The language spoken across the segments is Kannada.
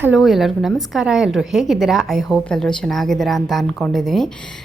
ಹಲೋ, ಎಲ್ಲರಿಗೂ ನಮಸ್ಕಾರ. ಎಲ್ಲರೂ ಹೇಗಿದ್ದೀರಾ? ಐ ಹೋಪ್ ಎಲ್ಲರೂ ಚೆನ್ನಾಗಿದ್ದೀರಾ ಅಂತ ಅಂದ್ಕೊಂಡಿದ್ದೀನಿ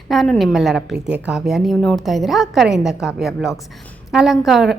ನಾನು ನಿಮ್ಮೆಲ್ಲರ ಪ್ರೀತಿಯ ಕಾವ್ಯ. ನೀವು ನೋಡ್ತಾ ಇದ್ದೀರಾ ಕರೆಯಿಂದ ಕಾವ್ಯ ಬ್ಲಾಗ್ಸ್ ಅಲಂಕಾರ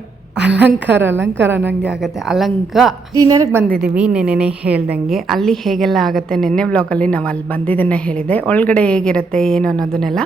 ಅಲಂಕಾರ ಅಲಂಕಾರ ನನಗೆ ಆಗುತ್ತೆ. ಅಲಂಕ. ಡಿನ್ನರ್ಗೆ ಬಂದಿದ್ದೀವಿ ನೆನ್ನೆನೆ ಹೇಳ್ದಂಗೆ. ಅಲ್ಲಿ ಹೇಗೆಲ್ಲ ಆಗುತ್ತೆ ನಿನ್ನೆ ವ್ಲಾಗಲ್ಲಿ ನಾವು ಅಲ್ಲಿ ಬಂದಿದ್ದನ್ನು ಹೇಳಿದೆ. ಒಳಗಡೆ ಹೇಗಿರುತ್ತೆ, ಏನು ಅನ್ನೋದನ್ನೆಲ್ಲ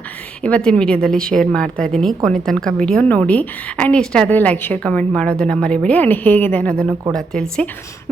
ಇವತ್ತಿನ ವಿಡಿಯೋದಲ್ಲಿ ಶೇರ್ ಮಾಡ್ತಾ ಇದ್ದೀನಿ. ಕೊನೆ ತನಕ ವಿಡಿಯೋ ನೋಡಿ. ಆ್ಯಂಡ್ ಇಷ್ಟ ಆದರೆ ಲೈಕ್ ಶೇರ್ ಕಮೆಂಟ್ ಮಾಡೋದನ್ನು ಮರಿಬೇಡಿ. ಆ್ಯಂಡ್ ಹೇಗಿದೆ ಅನ್ನೋದನ್ನು ಕೂಡ ತಿಳಿಸಿ.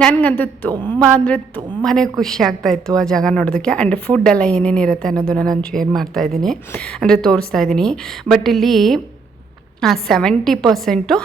ನನಗಂತೂ ತುಂಬ ಅಂದರೆ ತುಂಬಾ ಖುಷಿ ಆಗ್ತಾಯಿತ್ತು ಆ ಜಾಗ ನೋಡೋದಕ್ಕೆ. ಆ್ಯಂಡ್ ಫುಡ್ ಎಲ್ಲ ಏನೇನಿರುತ್ತೆ ಅನ್ನೋದನ್ನು ನಾನು ಶೇರ್ ಮಾಡ್ತಾ ಇದ್ದೀನಿ. ಅಂದರೆ ತೋರಿಸ್ತಾ ಇದ್ದೀನಿ. ಬಟ್ ಇಲ್ಲಿ ಸೆವೆಂಟಿ ಪರ್ಸೆಂಟು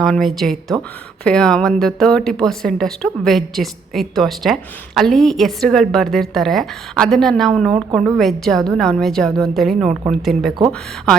ನಾನ್ ವೆಜ್ ಇತ್ತು. ಫೆ ಒಂದು ತರ್ಟಿ ಪರ್ಸೆಂಟಷ್ಟು ವೆಜ್ ಇಸ್, ಇತ್ತು ಅಷ್ಟೇ. ಅಲ್ಲಿ ಹೆಸ್ರುಗಳು ಬರೆದಿರ್ತಾರೆ. ಅದನ್ನು ನಾವು ನೋಡಿಕೊಂಡು ವೆಜ್ ಯಾವುದು ನಾನ್ ವೆಜ್ ಯಾವುದು ಅಂತೇಳಿ ನೋಡ್ಕೊಂಡು ತಿನ್ನಬೇಕು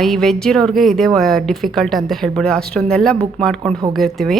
ಈ ವೆಜ್ ಇರೋರಿಗೆ ಇದೇ ಡಿಫಿಕಲ್ಟ್ ಅಂತ ಹೇಳ್ಬೋದು ಅಷ್ಟೊಂದೆಲ್ಲ ಬುಕ್ ಮಾಡ್ಕೊಂಡು ಹೋಗಿರ್ತೀವಿ.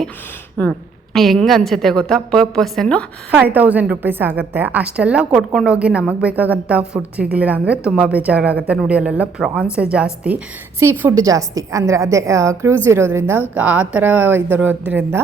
ಹೆಂಗೆ ಅನಿಸುತ್ತೆ ಗೊತ್ತಾ? Per person five thousand rupees ಆಗುತ್ತೆ. ಅಷ್ಟೆಲ್ಲ ಕೊಟ್ಕೊಂಡು ಹೋಗಿ ನಮಗೆ ಬೇಕಾಗಂಥ ಫುಡ್ ಸಿಗಲಿಲ್ಲ ಅಂದರೆ ತುಂಬ ಬೇಜಾರಾಗುತ್ತೆ. ನೋಡಿ, ಅಲ್ಲೆಲ್ಲ ಪ್ರಾನ್ಸೇ ಜಾಸ್ತಿ ಸೀ ಫುಡ್ ಜಾಸ್ತಿ. ಅಂದರೆ ಅದೇ ಕ್ರೂಸ್ ಇರೋದ್ರಿಂದ, ಆ ಥರ ಇದಿರೋದ್ರಿಂದ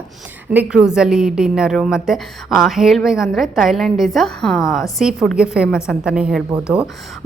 ಅಂದರೆ ಕ್ರೂಸಲ್ಲಿ ಡಿನ್ನರು ಮತ್ತು ಹೇಳಬೇಕಂದ್ರೆ ಥೈಲ್ಯಾಂಡ್ ಈಸ್ ಅ ಸೀ ಫುಡ್ಗೆ ಫೇಮಸ್ ಅಂತಲೇ ಹೇಳ್ಬೋದು.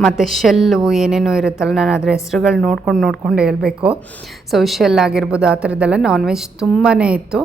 ಮತ್ತು ಶೆಲ್ಲು ಏನೇನೋ ಇರುತ್ತಲ್ಲ, ನಾನು ಅದರ ಹೆಸ್ರುಗಳು ನೋಡ್ಕೊಂಡು ನೋಡ್ಕೊಂಡು ಹೇಳಬೇಕು. ಸೊ ಶೆಲ್ ಆಗಿರ್ಬೋದು ಆ ಥರದ್ದೆಲ್ಲ ನಾನ್ ವೆಜ್ ತುಂಬಾ ಇತ್ತು.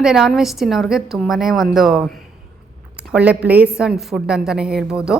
ಅದೇ ನಾನ್ ವೆಜ್ ತಿನ್ನೋರಿಗೆ ತುಂಬಾ ಒಂದು ಒಳ್ಳೆ ಪ್ಲೇಸ್ ಆ್ಯಂಡ್ ಫುಡ್ ಅಂತಲೇ ಹೇಳ್ಬೋದು.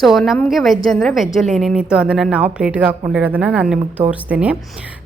ಸೊ ನಮಗೆ ವೆಜ್ ಅಂದರೆ ವೆಜ್ಜಲ್ಲಿ ಏನೇನಿತ್ತು ಅದನ್ನು ನಾವು ಪ್ಲೇಟ್ಗೆ ಹಾಕ್ಕೊಂಡಿರೋದನ್ನು ನಾನು ನಿಮಗೆ ತೋರಿಸ್ತೀನಿ.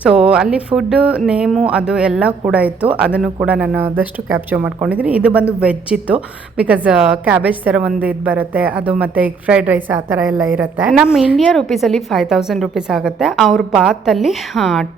ಸೊ ಅಲ್ಲಿ ಫುಡ್ ನೇಮು ಅದು ಎಲ್ಲ ಕೂಡ ಇತ್ತು. ಅದನ್ನು ಕೂಡ ನಾನು ಆದಷ್ಟು ಕ್ಯಾಪ್ಚರ್ ಮಾಡ್ಕೊಂಡಿದ್ದೀನಿ. ಇದು ಬಂದು ವೆಜ್ ಇತ್ತು. ಬಿಕಾಸ್ ಕ್ಯಾಬೇಜ್ ಥರ ಒಂದು ಇದು ಬರುತ್ತೆ. ಅದು ಮತ್ತು ಎಗ್ ಫ್ರೈಡ್ ರೈಸ್ ಆ ಥರ ಎಲ್ಲ ಇರುತ್ತೆ. ನಮ್ಮ ಇಂಡಿಯಾ ರುಪೀಸಲ್ಲಿ ಫೈವ್ ತೌಸಂಡ್ ರುಪೀಸ್ ಆಗುತ್ತೆ. ಅವ್ರ ಬಾತಲ್ಲಿ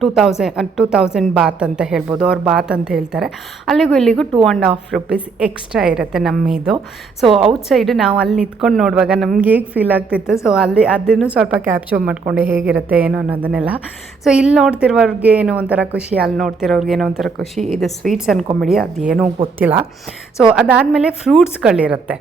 two thousand two thousand baht ಅಂತ ಹೇಳ್ಬೋದು. ಅವ್ರ ಬಾತ್ ಅಂತ ಹೇಳ್ತಾರೆ. ಅಲ್ಲಿಗೂ ಇಲ್ಲಿಗೂ two and half rupees extra ಇರುತ್ತೆ ನಮ್ಮ ಇದು ಸೊ ಔಟ್ಸೈಡ್ ನಾವು ಅಲ್ಲಿ ನಿಂತ್ಕೊಂಡು ನೋಡುವಾಗ ನಮ್ಗೆ ಹೇಗೆ ಫೀಲ್ ಆಗ್ತಿತ್ತು? ಸೊ ಅಲ್ಲಿ ಅದನ್ನು ಸ್ವಲ್ಪ ಕ್ಯಾಪ್ಚರ್ ಮಾಡಿಕೊಂಡೆ ಹೇಗಿರುತ್ತೆ ಏನು ಅನ್ನೋದನ್ನೆಲ್ಲ. ಸೊ ಇಲ್ಲಿ ನೋಡ್ತಿರೋರಿಗೆ ಏನೋ ಒಂಥರ ಖುಷಿ, ಅಲ್ಲಿ ನೋಡ್ತಿರೋರಿಗೆ ಏನೋ ಒಂಥರ ಖುಷಿ. ಇದು ಸ್ವೀಟ್ಸ್ ಅನ್ಕೊಂಬಿಡಿ ಅದು ಏನೋ ಗೊತ್ತಿಲ್ಲ. ಸೊ ಅದಾದಮೇಲೆ ಫ್ರೂಟ್ಸ್ಗಳಿರುತ್ತೆ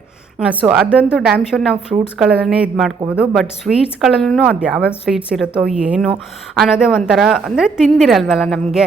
ಸೊ ಅದಂತೂ ಡ್ಯಾಮ್ ಶೋರ್ ನಾವು ಫ್ರೂಟ್ಸ್ಗಳಲ್ಲೇ ಇದು ಮಾಡ್ಕೋಬೋದು. ಬಟ್ ಸ್ವೀಟ್ಸ್ಗಳಲ್ಲೂ ಅದು ಯಾವ್ಯಾವ ಸ್ವೀಟ್ಸ್ ಇರುತ್ತೋ, ಏನು ಅನ್ನೋದೇ ಒಂಥರ, ಅಂದರೆ ತಿಂದಿರಲ್ವಲ್ಲ ನಮಗೆ.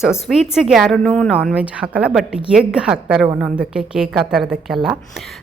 ಸೊ ಸ್ವೀಟ್ಸಿಗೆ ಯಾರೂ ನಾನ್ ವೆಜ್ ಹಾಕಲ್ಲ ಬಟ್ ಎಗ್ ಹಾಕ್ತಾರೆ ಒಂದೊಂದಕ್ಕೆ ಕೇಕ್ ಆ ಥರದಕ್ಕೆಲ್ಲ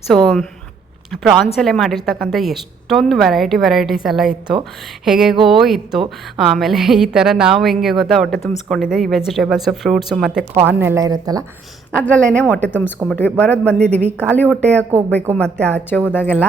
ಸೊ ಪ್ರಾನ್ಸಲ್ಲೇ ಮಾಡಿರ್ತಕ್ಕಂಥ ಎಷ್ಟೊಂದು ವೆರೈಟಿ ವೆರೈಟೀಸ್ ಎಲ್ಲ ಇತ್ತು. ಹೇಗೆಗೋ ಇತ್ತು. ಆಮೇಲೆ ಈ ಥರ ನಾವು ಹೆಂಗೆ ಗೊತ್ತಾ ಹೊಟ್ಟೆ ತುಂಬಿಸ್ಕೊಂಡಿದ್ದೆ. ಈ ವೆಜಿಟೇಬಲ್ಸು ಫ್ರೂಟ್ಸು ಮತ್ತು ಕಾರ್ನ್ ಎಲ್ಲ ಇರುತ್ತಲ್ಲ ಅದರಲ್ಲೇ ಹೊಟ್ಟೆ ತುಂಬಿಸ್ಕೊಂಬಿಟ್ವಿ ಬರೋದು ಬಂದಿದ್ದೀವಿ. ಖಾಲಿ ಹೊಟ್ಟೆ ಯಾಕೆ ಹೋಗಬೇಕು ಮತ್ತು ಆಚೆ ಹೋದಾಗೆಲ್ಲ?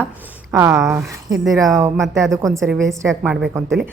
ಇದಿರ ಮತ್ತು ಅದಕ್ಕೊಂದು ಸರಿ ವೇಸ್ಟ್ ಯಾಕೆ ಮಾಡಬೇಕು ಅಂತೇಳಿ.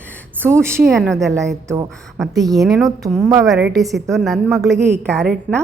ಸೂಶಿ ಅನ್ನೋದೆಲ್ಲ ಇತ್ತು. ಮತ್ತು ಏನೇನೋ ತುಂಬ ವೆರೈಟೀಸ್ ಇತ್ತು. ನನ್ನ ಮಗಳಿಗೆ ಈ ಕ್ಯಾರೆಟ್ನ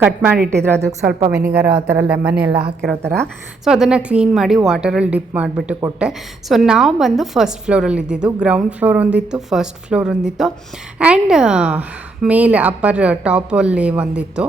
ಕಟ್ ಮಾಡಿ ಇಟ್ಟಿದ್ರು. ಅದಕ್ಕೆ ಸ್ವಲ್ಪ ವಿನಿಗರ್ ಆ ಥರ ಲೆಮನ್ ಎಲ್ಲ ಹಾಕಿರೋ ಥರ. ಸೊ ಅದನ್ನು ಕ್ಲೀನ್ ಮಾಡಿ ವಾಟರಲ್ಲಿ ಡಿಪ್ ಮಾಡಿಬಿಟ್ಟು ಕೊಟ್ಟೆ. ಸೊ ನಾವು ಬಂದು ಫಸ್ಟ್ ಫ್ಲೋರಲ್ಲಿ ಇದ್ದಿದ್ದು. ಗ್ರೌಂಡ್ ಫ್ಲೋರ್ ಒಂದಿತ್ತು ಫಸ್ಟ್ ಫ್ಲೋರ್ ಒಂದಿತ್ತು. ಆ್ಯಂಡ್ ಮೇಲೆ ಅಪ್ಪರ್ ಟಾಪಲ್ಲಿ ಒಂದಿತ್ತು.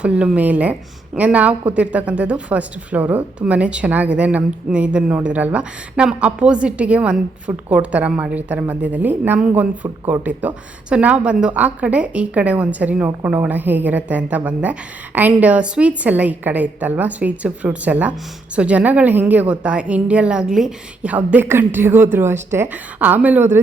ಫುಲ್ಲು ಮೇಲೆ. ನಾವು ಕೂತಿರ್ತಕ್ಕಂಥದ್ದು ಫಸ್ಟ್ ಫ್ಲೋರು ತುಂಬಾ ಚೆನ್ನಾಗಿದೆ. ನಮ್ಮ ಇದನ್ನು ನೋಡಿದ್ರಲ್ವ? ನಮ್ಮ ಅಪೋಸಿಟ್ಟಿಗೆ ಒಂದು ಫುಡ್ ಕೋರ್ಟ್ ಥರ ಮಾಡಿರ್ತಾರೆ ಮಧ್ಯದಲ್ಲಿ. ನಮಗೊಂದು ಫುಡ್ ಕೋರ್ಟ್ ಇತ್ತು. ಸೊ ನಾವು ಬಂದು ಆ ಕಡೆ, ಈ ಕಡೆ ಒಂದು ಸರಿ ನೋಡ್ಕೊಂಡು ಹೋಗೋಣ ಹೇಗಿರುತ್ತೆ ಅಂತ ಬಂದೆ. ಆ್ಯಂಡ್ ಸ್ವೀಟ್ಸ್ ಎಲ್ಲ ಈ ಕಡೆ ಇತ್ತಲ್ವ? ಸ್ವೀಟ್ಸು ಫ್ರೂಟ್ಸ್ ಎಲ್ಲ. ಸೊ ಜನಗಳು ಹೇಗೆ ಗೊತ್ತಾ? ಇಂಡಿಯಲ್ಲಾಗಲಿ ಯಾವುದೇ ಕಂಟ್ರಿಗೆ ಹೋದರೂ ಅಷ್ಟೇ. ಆಮೇಲೆ ಹೋದರೆ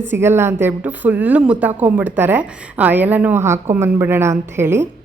ಸಿಗಲ್ಲ ಅಂತ ಹೇಳ್ಬಿಟ್ಟು ಫುಲ್ಲು ಮುತ್ತಾಕೊಂಬಿಡ್ತಾರೆ ಎಲ್ಲನೂ ಹಾಕ್ಕೊಂಬಂದ್ಬಿಡೋಣ ಹೇಳಿ.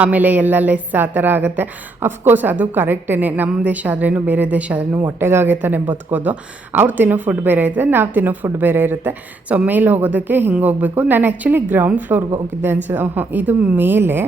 ಆಮೇಲೆ ಎಲ್ಲ ಲೆಸ್ ಆ ಥರ ಆಗುತ್ತೆ. ಅಫ್ಕೋರ್ಸ್ ಅದು ಕರೆಕ್ಟೇ ನಮ್ಮ ದೇಶ ಆದ್ರೂ ಬೇರೆ ದೇಶ ಆದ್ರೂ ಹೊಟ್ಟೆಗಾಗೆ ತಾನೇ ಬದುಕೋದು. ಅವ್ರು ತಿನ್ನೋ ಫುಡ್ ಬೇರೆ ಇರುತ್ತೆ, ನಾವು ತಿನ್ನೋ ಫುಡ್ ಬೇರೆ ಇರುತ್ತೆ. ಸೊ ಮೇಲೆ ಹೋಗೋದಕ್ಕೆ ಹಿಂಗೆ ಹೋಗಬೇಕು. ನಾನು ಆ್ಯಕ್ಚುಲಿ ಗ್ರೌಂಡ್ ಫ್ಲೋರ್ಗೆ ಹೋಗಿದ್ದೆ ಅನ್ಸ ಇದು ಮೇಲೆ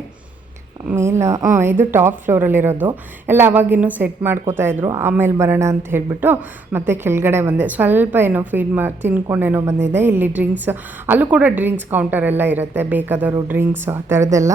ಮೇಲೆ ಇದು ಟಾಪ್ ಫ್ಲೋರಲ್ಲಿರೋದು. ಎಲ್ಲ ಅವಾಗಿನ್ನೂ ಸೆಟ್ ಮಾಡ್ಕೋತಾ ಇದ್ರು. ಆಮೇಲೆ ಬರೋಣ ಅಂತ ಹೇಳಿಬಿಟ್ಟು ಮತ್ತೆ ಕೆಳಗಡೆ ಬಂದೆ. ಸ್ವಲ್ಪ ಏನೋ ಫೀಡ್ ಮಾ, ತಿನ್ಕೊಂಡೇನೋ ಬಂದಿದೆ. ಇಲ್ಲಿ ಡ್ರಿಂಕ್ಸ್, ಅಲ್ಲೂ ಕೂಡ ಡ್ರಿಂಕ್ಸ್ ಕೌಂಟರ್ ಎಲ್ಲ ಇರುತ್ತೆ. ಬೇಕಾದವರು ಡ್ರಿಂಕ್ಸ್ ಆ ಥರದ್ದೆಲ್ಲ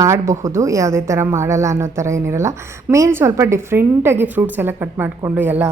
ಮಾಡಬಹುದು. ಯಾವುದೇ ಥರ ಮಾಡಲ್ಲ ಅನ್ನೋ ಥರ ಏನಿರಲ್ಲ. ಮೇಲೆ ಸ್ವಲ್ಪ ಡಿಫ್ರೆಂಟಾಗಿ ಫ್ರೂಟ್ಸ್ ಎಲ್ಲ ಕಟ್ ಮಾಡಿಕೊಂಡು ಎಲ್ಲ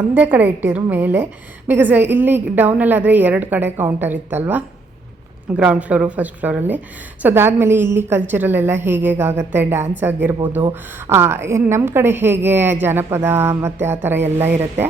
ಒಂದೇ ಕಡೆ ಇಟ್ಟಿರು ಮೇಲೆ ಬಿಕಾಸ್ ಇಲ್ಲಿ ಡೌನಲ್ಲಾದರೆ ಎರಡು ಕಡೆ ಕೌಂಟರ್ ಇತ್ತಲ್ವ? ಗ್ರೌಂಡ್ ಫ್ಲೋರು ಫಸ್ಟ್ ಫ್ಲೋರಲ್ಲಿ ಸೊ ಅದಾದಮೇಲೆ ಇಲ್ಲಿ ಕಲ್ಚರಲ್ಲೆಲ್ಲ ಹೇಗೆ ಹೇಗಾಗುತ್ತೆ ಡ್ಯಾನ್ಸ್ ಆಗಿರ್ಬೋದು ನಮ್ಮ ಕಡೆ ಹೇಗೆ ಜನಪದ ಮತ್ತು ಆ ಥರ ಎಲ್ಲ ಇರುತ್ತೆ.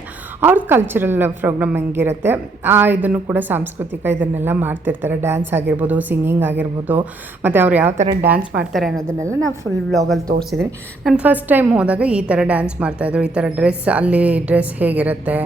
ಅವ್ರದ್ದು ಕಲ್ಚರಲ್ ಪ್ರೋಗ್ರಾಮ್ ಹೆಂಗಿರುತ್ತೆ? ಆ, ಇದನ್ನು ಕೂಡ ಸಾಂಸ್ಕೃತಿಕ ಇದನ್ನೆಲ್ಲ ಮಾಡ್ತಿರ್ತಾರೆ. ಡ್ಯಾನ್ಸ್ ಆಗಿರ್ಬೋದು ಸಿಂಗಿಂಗ್ ಆಗಿರ್ಬೋದು, ಮತ್ತು ಅವ್ರು ಯಾವ ಥರ ಡ್ಯಾನ್ಸ್ ಮಾಡ್ತಾರೆ ಅನ್ನೋದನ್ನೆಲ್ಲ ನಾನು ಫುಲ್ ವ್ಲಾಗಲ್ಲಿ ತೋರಿಸಿದ್ದೀನಿ ನಾನು ಫಸ್ಟ್ ಟೈಮ್ ಹೋದಾಗ ಈ ಥರ ಡ್ಯಾನ್ಸ್ ಮಾಡ್ತಾಯಿದ್ರು ಈ ಥರ ಡ್ರೆಸ್ ಅಲ್ಲಿ ಡ್ರೆಸ್ ಹೇಗಿರುತ್ತೆ,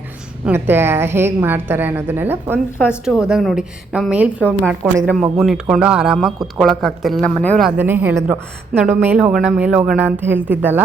ಮತ್ತು ಹೇಗೆ ಮಾಡ್ತಾರೆ ಅನ್ನೋದನ್ನೆಲ್ಲ ಒಂದು ಫಸ್ಟು ಹೋದಾಗ ನೋಡಿ. ನಾವು ಮೇಲ್ ಫ್ಲೋರ್ ಮಾಡ್ಕೊಂಡಿದ್ರೆ ಮಗುನ ಇಟ್ಕೊಂಡು ಆರಾಮಾಗಿ ಕುತ್ಕೊಳ್ಳೋಕ್ಕಾಗ್ತಿಲ್ಲ ನಮ್ಮ ಮನೆಯವರು ಅದನ್ನೇ ಹೇಳಿದ್ರು. ನೋಡು, ಮೇಲೆ ಹೋಗೋಣ ಮೇಲೆ ಹೋಗೋಣ ಅಂತ ಹೇಳ್ತಿದ್ದಲ್ಲ.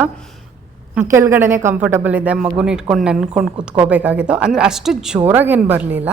ಕೆಳಗಡೆನೇ ಕಂಫರ್ಟಬಲ್ ಇದೆ ಮಗುನ ಇಟ್ಕೊಂಡು ನೆನ್ಕೊಂಡು ಕುತ್ಕೋಬೇಕಾಗಿತ್ತು. ಅಂದರೆ ಅಷ್ಟು ಜೋರಾಗೇನು ಬರಲಿಲ್ಲ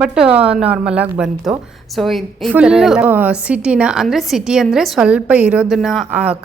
ಬಟ್ ನಾರ್ಮಲಾಗಿ ಬಂತು. ಸೊ ಫುಲ್ ಸಿಟಿನ ಅಂದರೆ ಸಿಟಿ ಅಂದರೆ ಸ್ವಲ್ಪ ಇರೋದನ್ನ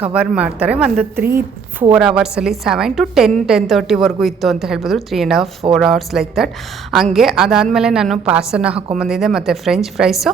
ಕವರ್ ಮಾಡ್ತಾರೆ. ಒಂದು ತ್ರೀ ಫೋರ್ ಅವರ್ಸಲ್ಲಿ ಸೆವೆನ್ ಟು ಟೆನ್ ಟೆನ್ ತರ್ಟಿವರೆಗೂ ಇತ್ತು ಅಂತ ಹೇಳ್ಬೋದು. Three and half four hours like that ಹಂಗೆ ಅದಾದಮೇಲೆ ನಾನು ಪಾಸನ್ನು ಹಾಕೊಂಬಂದಿದ್ದೆ ಮತ್ತು ಫ್ರೆಂಚ್ ಫ್ರೈಸು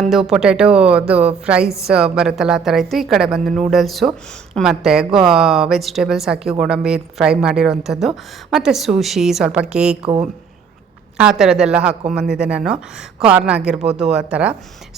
ಒಂದು ಪೊಟ್ಯಾಟೋದು ಫ್ರೈಸ್ ಬರುತ್ತಲ್ಲ, ಆ ಥರ ಇತ್ತು. ಈ ಕಡೆ ಬಂದು ನೂಡಲ್ಸು ಮತ್ತು ಗೋ ವೆಜಿಟೇಬಲ್ಸ್ ಹಾಕಿ ಗೋಡಂಬಿ ಫ್ರೈ ಮಾಡಿರೋವಂಥದ್ದು ಮತ್ತು ಸೂಶಿ ಸ್ವಲ್ಪ ಕೇಕು ಆ ಥರದ್ದೆಲ್ಲ ಹಾಕ್ಕೊಂಬಂದಿದ್ದೆ ನಾನು. ಕಾರ್ನ್ ಆಗಿರ್ಬೋದು, ಆ ಥರ.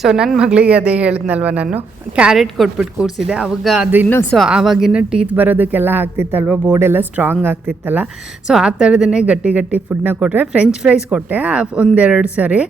ಸೊ ನನ್ನ ಮಗಳಿಗೆ ಅದೇ ಹೇಳಿದ್ನಲ್ವ ನಾನು. ಕ್ಯಾರೆಟ್ ಕೊಟ್ಬಿಟ್ಟು ಕೂರಿಸಿದೆ ಅವಾಗ ಅದು ಇನ್ನೂ ಸೊ ಆವಾಗಿನ್ನು ಟೀತ್ ಬರೋದಕ್ಕೆಲ್ಲ ಆಗ್ತಿತ್ತಲ್ವ? ಬೋರ್ಡೆಲ್ಲ ಸ್ಟ್ರಾಂಗ್ ಆಗ್ತಿತ್ತಲ್ಲ. ಸೊ ಆ ಥರದನ್ನೇ ಗಟ್ಟಿ ಗಟ್ಟಿ ಫುಡ್ನ ಕೊಟ್ಟರೆ ಫ್ರೆಂಚ್ ಫ್ರೈಸ್ ಕೊಟ್ಟೆ. ಒಂದೆರಡು ಸರಿ.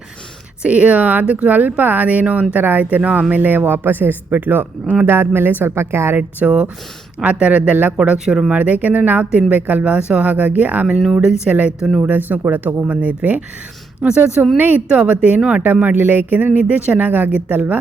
ಸಿ ಅದಕ್ಕೆ ಸ್ವಲ್ಪ ಅದೇನೋ ಒಂಥರ ಆಯ್ತೇನೋ, ಆಮೇಲೆ ವಾಪಸ್ ಎಸ್ಬಿಟ್ಲು. ಅದಾದಮೇಲೆ ಸ್ವಲ್ಪ ಕ್ಯಾರೆಟ್ಸು, ಆ ಥರದ್ದೆಲ್ಲ ಕೊಡೋಕ್ಕೆ ಶುರು ಮಾಡಿದೆ. ಯಾಕೆಂದರೆ ನಾವು ತಿನ್ನಬೇಕಲ್ವ ಸೊ, ಹಾಗಾಗಿ ಆಮೇಲೆ ನೂಡಲ್ಸ್ ಎಲ್ಲ ಇತ್ತು. ನೂಡಲ್ಸ್ನು ಕೂಡ ತೊಗೊಂಬಂದಿದ್ವಿ. ಸೊ ಸುಮ್ಮನೆ ಇತ್ತು. ಅವತ್ತೇನು ಹಠ ಮಾಡಲಿಲ್ಲ. ಯಾಕೆಂದರೆ ನಿದ್ದೆ ಚೆನ್ನಾಗಾಗಿತ್ತಲ್ವ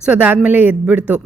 ಸೊ, ಅದಾದಮೇಲೆ ಎದ್ಬಿಡ್ತು.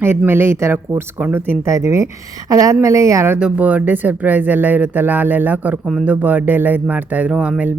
ಇದ್ಮೇಲೆ ಈ ಥರ ಕೂರಿಸ್ಕೊಂಡು ತಿಂತಾಯಿದ್ವಿ ಅದಾದಮೇಲೆ ಯಾರಾದರೂ ಬರ್ಡೇ ಸರ್ಪ್ರೈಸ್ ಎಲ್ಲ ಇರುತ್ತಲ್ಲ, ಅಲ್ಲೆಲ್ಲ ಕರ್ಕೊಂಬಂದು ಬರ್ಡೇ ಎಲ್ಲ ಇದು ಮಾಡ್ತಾಯಿದ್ರು ಆಮೇಲೆ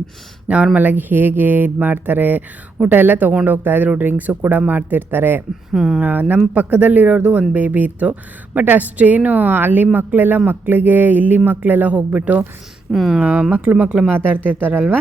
ನಾರ್ಮಲಾಗಿ ಹೇಗೆ ಇದು ಮಾಡ್ತಾರೆ, ಊಟ ಎಲ್ಲ ತೊಗೊಂಡು ಹೋಗ್ತಾಯಿದ್ರು ಡ್ರಿಂಕ್ಸು ಕೂಡ ಮಾಡ್ತಿರ್ತಾರೆ. ನಮ್ಮ ಪಕ್ಕದಲ್ಲಿರೋದು ಒಂದು ಬೇಬಿ ಇತ್ತು. ಬಟ್ ಅಷ್ಟೇನು, ಅಲ್ಲಿ ಮಕ್ಕಳೆಲ್ಲ ಮಕ್ಕಳಿಗೆ ಇಲ್ಲಿ ಮಕ್ಕಳೆಲ್ಲ ಹೋಗ್ಬಿಟ್ಟು ಮಕ್ಕಳು ಮಕ್ಕಳು ಮಾತಾಡ್ತಿರ್ತಾರಲ್ವ?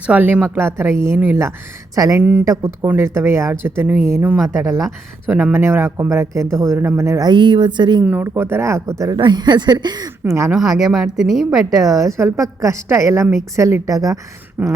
ಸೊ ಅಲ್ಲಿ ಮಕ್ಕಳು ಆ ಥರ ಏನೂ ಇಲ್ಲ. ಸೈಲೆಂಟಾಗಿ ಕೂತ್ಕೊಂಡಿರ್ತವೆ, ಯಾರ ಜೊತೆನೂ ಏನೂ ಮಾತಾಡಲ್ಲ. ಸೊ ನಮ್ಮ ಮನೆಯವ್ರು ಹಾಕೊಂಬರೋಕ್ಕೆ ಅಂತ ಹೋದರು. ನಮ್ಮ ಮನೆಯವ್ರು ಐವತ್ತು ಸರಿ ಹಿಂಗೆ ನೋಡ್ಕೋತಾರೆ, ಹಾಕೋತಾರೆ? ಸರಿ. ನಾನು ಹಾಗೆ ಮಾಡ್ತೀನಿ, ಬಟ್ ಸ್ವಲ್ಪ ಕಷ್ಟ ಎಲ್ಲ ಮಿಕ್ಸಲ್ಲಿ ಇಟ್ಟಾಗ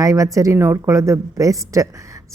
ಐವತ್ತು ಸರಿ ನೋಡ್ಕೊಳ್ಳೋದು ಬೆಸ್ಟ್.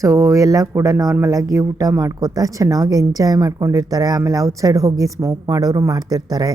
ಸೊ ಎಲ್ಲ ಕೂಡ ನಾರ್ಮಲಾಗಿ ಊಟ ಮಾಡ್ಕೋತಾ ಚೆನ್ನಾಗಿ ಎಂಜಾಯ್ ಮಾಡ್ಕೊಂಡಿರ್ತಾರೆ. ಆಮೇಲೆ ಔಟ್ಸೈಡ್ ಹೋಗಿ ಸ್ಮೋಕ್ ಮಾಡೋರು ಮಾಡ್ತಿರ್ತಾರೆ.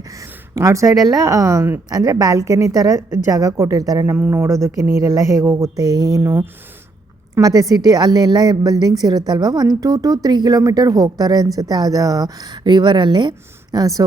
ಔಟ್ಸೈಡೆಲ್ಲ ಅಂದರೆ ಬ್ಯಾಲ್ಕನಿ ಥರ ಜಾಗ ಕೊಟ್ಟಿರ್ತಾರೆ. ನಮ್ಗೆ ನೋಡೋದಕ್ಕೆ ನೀರೆಲ್ಲ ಹೇಗೆ ಹೋಗುತ್ತೆ, ಏನು. ಮತ್ತು ಸಿಟಿ ಅಲ್ಲೆಲ್ಲ ಬಿಲ್ಡಿಂಗ್ಸ್ ಇರುತ್ತಲ್ವ? ಒಂದು ಟೂ ಟು ತ್ರೀ ಕಿಲೋಮೀಟರ್ ಹೋಗ್ತಾರೆ ಅನಿಸುತ್ತೆ ಅದು ರಿವರಲ್ಲಿ ಸೊ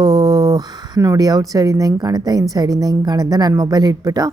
ನೋಡಿ ಔಟ್ ಸೈಡಿಂದ ಹೆಂಗೆ ಕಾಣುತ್ತೆ ಇನ್ ಸೈಡಿಂದ ಹೆಂಗೆ ಕಾಣುತ್ತೆ ನಾನು ಮೊಬೈಲ್ ಇಟ್ಬಿಟ್ಟು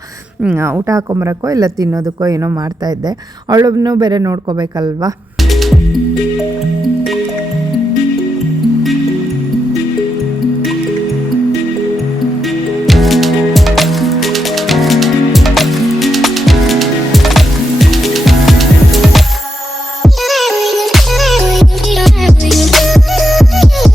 ಊಟ ಹಾಕೊಂಬರೋಕ್ಕೋ ಇಲ್ಲ ತಿನ್ನೋದಕ್ಕೋ ಏನೋ ಮಾಡ್ತಾಯಿದ್ದೆ ಅವಳನ್ನು ಬೇರೆ ನೋಡ್ಕೋಬೇಕಲ್ವಾ?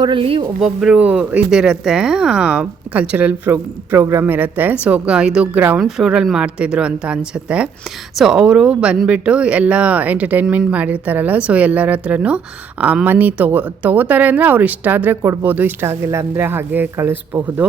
ಒಂದೊಂದು ಒಬ್ಬೊಬ್ಬರು ಇದಿರುತ್ತೆ ಕಲ್ಚರಲ್ ಪ್ರೋ ಪ್ರೋಗ್ರಾಮ್ ಇರುತ್ತೆ. ಸೊ ಇದು ಗ್ರೌಂಡ್ ಫ್ಲೋರಲ್ಲಿ ಮಾಡ್ತಿದ್ರು ಅಂತ ಅನಿಸುತ್ತೆ. ಸೊ ಅವರು ಬಂದುಬಿಟ್ಟು ಎಲ್ಲ ಎಂಟರ್ಟೈನ್ಮೆಂಟ್ ಮಾಡಿರ್ತಾರಲ್ಲ ಸೊ ಎಲ್ಲರ ಹತ್ರನೂ ಮನಿ ತಗೋ, ತಗೋತಾರೆ ಅಂದರೆ ಅವ್ರು ಇಷ್ಟ ಆದರೆ ಕೊಡ್ಬೋದು, ಇಷ್ಟ ಆಗಿಲ್ಲ ಅಂದರೆ ಹಾಗೆ ಕಳಿಸ್ಬಹುದು.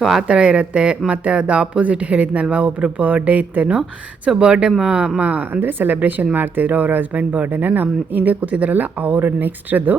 ಸೊ ಆ ಥರ ಇರುತ್ತೆ. ಮತ್ತು ಅದು ಆಪೋಸಿಟ್ ಹೇಳಿದ್ನಲ್ವ ಒಬ್ಬರು ಬರ್ಡೇ ಇತ್ತೇನೋ. ಸೊ ಬರ್ಡೇ ಮಾ ಅಂದರೆ ಸೆಲೆಬ್ರೇಷನ್ ಮಾಡ್ತಿದ್ರು ಅವ್ರ ಹಸ್ಬೆಂಡ್ ಬರ್ಡೇನ ನಮ್ಮ ಹಿಂದೆ ಕೂತಿದ್ರಲ್ಲ, ಅವ್ರ ನೆಕ್ಸ್ಟ್ರದ್ದು.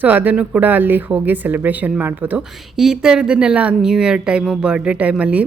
ಸೊ ಅದನ್ನು ಕೂಡ ಅಲ್ಲಿ ಹೋಗಿ ಸೆಲೆಬ್ರೇಷನ್ ಮಾಡ್ಬೋದು. ಈ ಥರದನ್ನೆಲ್ಲ ನ್ಯೂ ಇಯರ್ ಟೈಮು ಬರ್ಡೇ ಟೈಮಲ್ಲಿ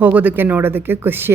ಹೋಗೋದಕ್ಕೆ, ನೋಡೋದಕ್ಕೆ ಖುಷಿ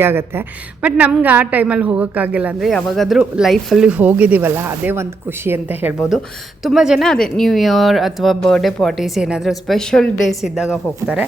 ಬಟ್ ನಮ್ಗೆ ಆ ಟೈಮಲ್ಲಿ ಹೋಗೋಕ್ಕಾಗಿಲ್ಲ ಅಂದರೆ ಯಾವಾಗಾದರೂ ಲೈಫಲ್ಲಿ ಹೋಗಿದ್ದೀವಲ್ಲ ಅದೇ ಒಂದು ಖುಷಿ ಅಂತ ಹೇಳ್ಬೋದು. ತುಂಬ ಜನ ಅದೇ ನ್ಯೂ ಇಯರ್ ಅಥವಾ ಬರ್ಡೇ ಪಾರ್ಟೀಸ್ ಏನಾದರೂ ಸ್ಪೆಷಲ್ ಡೇಸ್ ಇದ್ದಾಗ ಹೋಗ್ತಾರೆ.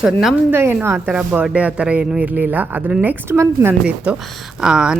ಸೊ ನಮ್ಮದು ಏನು ಆ ಥರ ಬರ್ಡೇ ಆ ಥರ ಏನೂ ಇರಲಿಲ್ಲ. ಆದರೆ ನೆಕ್ಸ್ಟ್ ಮಂತ್ ನಂದಿತ್ತು.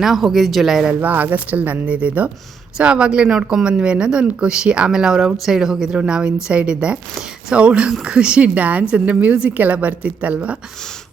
ನಾ ಹೋಗಿದ್ದು ಜುಲೈಲಲ್ವಾ ಆಗಸ್ಟಲ್ಲಿ ನಂದಿದ್ದು ಸೊ ಆವಾಗಲೇ ನೋಡ್ಕೊಂಬಂದ್ವಿ ಅನ್ನೋದು ಒಂದು ಖುಷಿ. ಆಮೇಲೆ ಅವ್ರು ಔಟ್ ಸೈಡ್ ಹೋಗಿದ್ರು, ನಾವು ಇನ್ಸೈಡ್ ಇದ್ದೆ. ಸೊ ಅವಳು ಖುಷಿ ಡ್ಯಾನ್ಸ್ ಅಂದರೆ ಮ್ಯೂಸಿಕ್ ಎಲ್ಲ ಬರ್ತಿತ್ತಲ್ವ?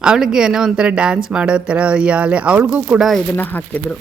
ಅವಳಿಗೆ ಏನೋ ಒಂಥರ ಡ್ಯಾನ್ಸ್ ಮಾಡೋ ಥರ ಯಾಲೆ ಅವಳಿಗೂ ಕೂಡ ಇದನ್ನು ಹಾಕಿದ್ರು.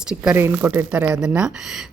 ಸ್ಟಿಕ್ಕರ್ ಏನು ಕೊಟ್ಟಿರ್ತಾರೆ ಅದನ್ನು.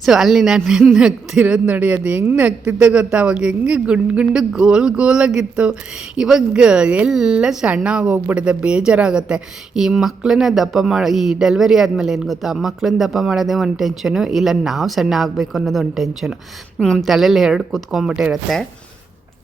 ಸೊ ಅಲ್ಲಿ ನಾನು ನಗ್ತಿರೋದು ನೋಡಿ, ಅದು ಹೆಂಗೆ ನಗ್ತಿದ್ದೆ ಗೊತ್ತಾ? ಅವಾಗ ಹೆಂಗೆ ಗುಂಡು ಗುಂಡು ಗೋಲ್ ಗೋಲಾಗಿತ್ತು ಇವಾಗ ಎಲ್ಲ ಸಣ್ಣ ಹೋಗ್ಬಿಟ್ಟಿದೆ, ಬೇಜಾರಾಗುತ್ತೆ. ಈ ಮಕ್ಕಳನ್ನ ದಪ್ಪ ಮಾಡೋ, ಈ ಡೆಲಿವರಿ ಆದಮೇಲೆ ಏನು ಗೊತ್ತಾ? ಮಕ್ಕಳನ್ನ ದಪ್ಪ ಮಾಡೋದೇ ಒಂದು ಟೆನ್ಷನು ಇಲ್ಲ, ನಾವು ಸಣ್ಣ ಆಗಬೇಕು ಅನ್ನೋದು ಒಂದು ಟೆನ್ಷನು. ನಮ್ಮ ತಲೆಯಲ್ಲಿ ಎರಡು ಕೂತ್ಕೊಂಡ್ಬಿಟ್ಟಿರುತ್ತೆ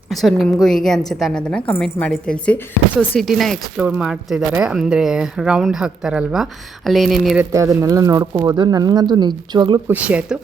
ಸೊ, ನಿಮಗೂ ಹೀಗೆ ಅನಿಸುತ್ತೆ ಅನ್ನೋದನ್ನು ಕಮೆಂಟ್ ಮಾಡಿ ತಿಳಿಸಿ. ಸೊ, ಸಿಟಿನ ಎಕ್ಸ್ಪ್ಲೋರ್ ಮಾಡ್ತಿದ್ದಾರೆ. ಅಂದರೆ, ರೌಂಡ್ ಹಾಕ್ತಾರಲ್ವ? ಅಲ್ಲಿ ಏನೇನಿರುತ್ತೆ ಅದನ್ನೆಲ್ಲ ನೋಡ್ಕೋಬೋದು. ನನಗಂತೂ ನಿಜವಾಗ್ಲೂ ಖುಷಿ ಆಯಿತು.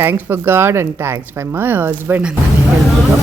Thanks for god and thanks for my husband ಅಂತ ಹೇಳ್ಬೋದು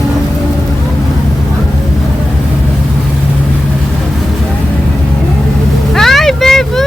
ಹಾಯ್ ಬೇಬು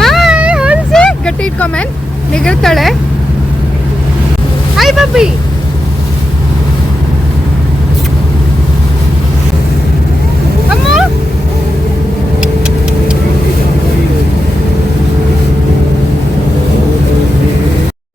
ಹಾಯ್ ಹಲ್ಸಿ ಗಟ್ಟಿ ಇಟ್ಕೊಂಬೇನ್ ನಿಗಿರ್ತಾಳೆ ಹಾಯ್ ಬಬ್ಬಿ ಅಮ್ಮ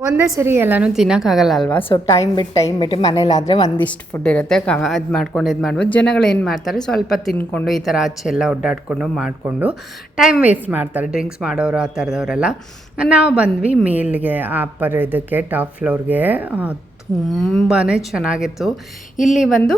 ಒಂದೇ ಸರಿ, ಎಲ್ಲನೂ ತಿನ್ನೋಕ್ಕಾಗಲ್ಲ ಅಲ್ವಾ? ಸೊ ಟೈಮ್ ಬಿಟ್ಟು ಟೈಮ್ ಬಿಟ್ಟು ಮನೇಲಾದರೆ ಒಂದಿಷ್ಟು ಫುಡ್ ಇರುತ್ತೆ. ಕ, ಅದು ಮಾಡ್ಕೊಂಡು ಇದು ಮಾಡ್ಬೋದು. ಜನಗಳು ಏನು ಮಾಡ್ತಾರೆ? ಸ್ವಲ್ಪ ತಿನ್ಕೊಂಡು, ಈ ಥರ ಆಚೆ ಎಲ್ಲ ಒಡ್ಡಾಡಿಕೊಂಡು ಮಾಡಿಕೊಂಡು ಟೈಮ್ ವೇಸ್ಟ್ ಮಾಡ್ತಾರೆ. ಡ್ರಿಂಕ್ಸ್ ಮಾಡೋರು ಆ ಥರದವರೆಲ್ಲ. ನಾವು ಬಂದ್ವಿ ಮೇಲ್ಗೆ ಅಪ್ಪರ್ ಇದಕ್ಕೆ ಟಾಪ್ ಫ್ಲೋರ್ಗೆ ತುಂಬಾ ಚೆನ್ನಾಗಿತ್ತು. ಇಲ್ಲಿ ಬಂದು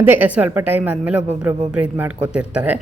ಅದೇ, ಸ್ವಲ್ಪ ಟೈಮ್ ಆದಮೇಲೆ ಒಬ್ಬೊಬ್ರು ಒಬ್ಬೊಬ್ರು ಇದು ಮಾಡ್ಕೋತಿರ್ತಾರೆ.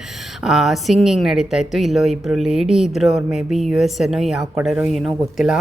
ಸಿಂಗಿಂಗ್ ನಡೀತಾ ಇತ್ತು. ಇಲ್ಲೋ ಇಬ್ಬರು ಲೇಡಿ ಇದ್ದರು ಅವ್ರು ಮೇ ಬಿ ಯು ಎಸ್ ಏನೋ, ಯಾವ ಕಡೆರೋ ಏನೋ ಗೊತ್ತಿಲ್ಲ.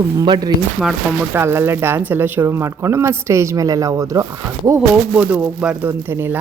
ತುಂಬ ಡ್ರಿಂಕ್ಸ್ ಮಾಡ್ಕೊಂಬಿಟ್ಟು ಅಲ್ಲೆಲ್ಲ ಡ್ಯಾನ್ಸ್ ಎಲ್ಲ ಶುರು ಮಾಡಿಕೊಂಡು ಮತ್ತು ಸ್ಟೇಜ್ ಮೇಲೆಲ್ಲ ಹೋದರು. ಹಾಗೂ ಹೋಗ್ಬೋದು, ಹೋಗಬಾರ್ದು ಅಂತೇನಿಲ್ಲ.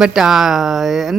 ಬಟ್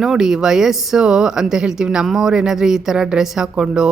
ನೋಡಿ ವಯಸ್ಸು ಅಂತ ಹೇಳ್ತೀವಿ. ನಮ್ಮವ್ರು ಏನಾದರೂ ಈ ಥರ ಡ್ರೆಸ್ ಹಾಕ್ಕೊಂಡು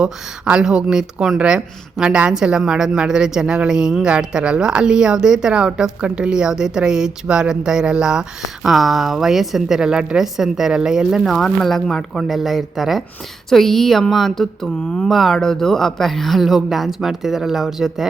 ಅಲ್ಲಿ ಹೋಗಿ ನಿಂತ್ಕೊಂಡ್ರೆ ಡ್ಯಾನ್ಸ್ ಎಲ್ಲ ಮಾಡೋದು ಮಾಡಿದ್ರೆ ಜನಗಳು ಹೆಂಗೆ ಆಡ್ತಾರಲ್ವ? ಅಲ್ಲಿ ಯಾವುದೇ ಥರ ಔಟ್ ಆಫ್ ಕಂಟ್ರಿಲಿ ಯಾವುದೇ ಥರ ಏಜ್ ಬಾರ್ ಅಂತ ಇರಲ್ಲ ವಯಸ್ಸು ಅಂತ ಇರಲ್ಲ ಡ್ರೆಸ್ ಅಂತ ಇರಲ್ಲ, ಎಲ್ಲ ನಾರ್ಮಲಾಗಿ ಮಾಡ್ಕೊಂಡೆಲ್ಲ ಇರ್ತಾರೆ. ಸೊ ಈ ಅಮ್ಮ ಅಂತೂ ತುಂಬ ಆಡೋದು. ಅಪ್ಪ, ಅಲ್ಲಿ ಹೋಗಿ ಡ್ಯಾನ್ಸ್ ಮಾಡ್ತಿದ್ದಾರಲ್ಲ ಅವ್ರ ಜೊತೆ.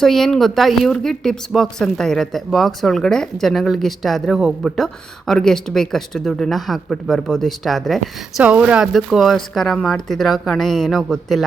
ಸೊ ಏನು ಗೊತ್ತಾ? ಇವ್ರಿಗೆ ಟಿಪ್ಸ್ ಬಾಕ್ಸ್ ಅಂತ ಇರುತ್ತೆ. ಬಾಕ್ಸ್ ಒಳಗಡೆ ಜನಗಳಿಗೆ ಇಷ್ಟ ಆದರೆ ಹೋಗ್ಬಿಟ್ಟು ಅವ್ರಿಗೆ ಎಷ್ಟು ಬೇಕಷ್ಟು ದುಡ್ಡನ್ನ ಹಾಕ್ಬಿಟ್ಟು ಬರ್ಬೋದು ಇಷ್ಟ ಆದರೆ. ಸೊ ಅವರು ಅದಕ್ಕೋಸ್ಕರ ಮಾಡ್ತಿದ್ರ ಕಣೆ ಏನೋ ಗೊತ್ತಿಲ್ಲ.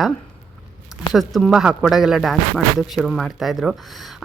ಸೊ ತುಂಬ ಹಾಕ್ಕೊಡಾಗೆಲ್ಲ ಡ್ಯಾನ್ಸ್ ಮಾಡೋದಕ್ಕೆ ಶುರು ಮಾಡ್ತಾಯಿದ್ರು.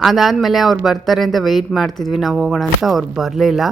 ಅದಾದಮೇಲೆ ಅವ್ರು ಬರ್ತಾರೆ ಅಂತ ವೆಯ್ಟ್ ಮಾಡ್ತಿದ್ವಿ, ನಾವು ಹೋಗೋಣ ಅಂತ ಅವ್ರು ಬರಲಿಲ್ಲ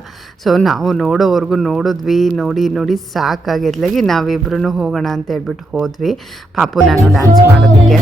ಸೊ ನಾವು ನೋಡೋವರೆಗೂ ನೋಡಿದ್ವಿ, ನೋಡಿ ನೋಡಿ ಸಾಕಾಗಿದ್ಲಾಗಿ ನಾವಿಬ್ರು ಹೋಗೋಣ ಅಂತ ಹೇಳ್ಬಿಟ್ಟು ಹೋದ್ವಿ. ಪಾಪು ನಾನು ಡ್ಯಾನ್ಸ್ ಮಾಡೋದಕ್ಕೆ.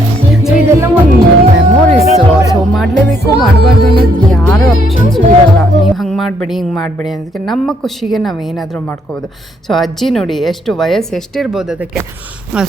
ಸೊ ಇದೆಲ್ಲ ಒಂದು ಮೆಮೊರೀಸು ಸೊ ಮಾಡಲೇಬೇಕು, ಮಾಡಬಾರ್ದು ಅನ್ನೋದು ಯಾರು ಆಪ್ಷನ್ಸು ಇರಲ್ಲ. ನೀವು ಹಂಗೆ ಮಾಡಬೇಡಿ, ಹಿಂಗೆ ಮಾಡಬೇಡಿ ಅಂದಕ್ಕೆ ನಮ್ಮ ಖುಷಿಗೆ ನಾವು ಏನಾದರೂ ಮಾಡ್ಕೋಬೋದು. ಸೊ ಅಜ್ಜಿ ನೋಡಿ, ಎಷ್ಟು ವಯಸ್ಸು ಎಷ್ಟಿರ್ಬೋದು ಅದಕ್ಕೆ.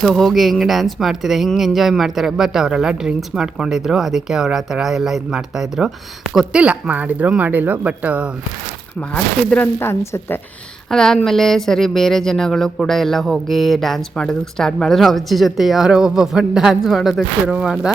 ಸೊ ಹೋಗಿ ಹೆಂಗೆ ಡ್ಯಾನ್ಸ್ ಮಾಡ್ತಿದೆ, ಹೆಂಗೆ ಎಂಜಾಯ್ ಮಾಡ್ತಾರೆ ಬಟ್ ಅವರೆಲ್ಲ ಡ್ರಿಂಕ್ಸ್ ಮಾಡ್ಕೊಂಡಿದ್ರು. ಅದಕ್ಕೆ ಅವ್ರು ಆ ಥರ ಎಲ್ಲ ಇದು ಮಾಡ್ತಾಯಿದ್ರು ಗೊತ್ತಿಲ್ಲ ಮಾಡಿದ್ರು ಮಾಡಿಲ್ವೋ ಬಟ್ ಮಾಡ್ತಿದ್ರಂತ ಅನಿಸುತ್ತೆ. ಅದಾದಮೇಲೆ ಸರಿ, ಬೇರೆ ಜನಗಳು ಕೂಡ ಎಲ್ಲ ಹೋಗಿ ಡ್ಯಾನ್ಸ್ ಮಾಡೋದಕ್ಕೆ ಸ್ಟಾರ್ಟ್ ಮಾಡಿದ್ರು. ಅಜ್ಜಿ ಜೊತೆ ಯಾರೋ ಒಬ್ಬ ಬಂದು ಡ್ಯಾನ್ಸ್ ಮಾಡೋದಕ್ಕೆ ಶುರು ಮಾಡ್ದ.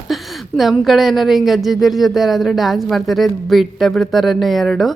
ನಮ್ಮ ಕಡೆ ಏನಾರು ಹಿಂಗೆ ಅಜ್ಜಿದ್ರ ಜೊತೆ ಏನಾದರೂ ಡ್ಯಾನ್ಸ್ ಮಾಡ್ತಾರೆ ಬಿಟ್ಟ ಬಿಡ್ತಾರನ್ನೋ ಎರಡು.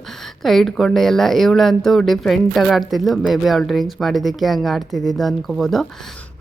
ಕೈ ಇಟ್ಕೊಂಡು ಎಲ್ಲ, ಇವಳಂತೂ ಡಿಫ್ರೆಂಟಾಗಿ ಆಡ್ತಿದ್ಲು. ಬೇಬಿ ಅವಳು ಡ್ರಿಂಕ್ಸ್ ಮಾಡಿದ್ದಕ್ಕೆ ಹಂಗೆ ಆಡ್ತಿದ್ದಿದ್ದು ಅಂದ್ಕೋಬೋದು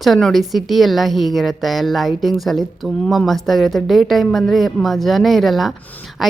ಸೊ ನೋಡಿ ಸಿಟಿ ಎಲ್ಲ ಹೀಗಿರುತ್ತೆ. ಲೈಟಿಂಗ್ಸಲ್ಲಿ ತುಂಬ ಮಸ್ತಾಗಿರುತ್ತೆ. ಡೇ ಟೈಮ್ ಬಂದರೆ ಮಜಾನೇ ಇರಲ್ಲ.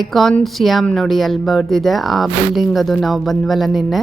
ಐಕಾನ್ ಸಿಯಾಮ್ ನೋಡಿ, ಅಲ್ಲಿ ಬರ್ದಿದೆ. ಆ ಬಿಲ್ಡಿಂಗ್ ಅದು ನಾವು ಬಂದ್ವಲ್ಲ ನಿನ್ನೆ.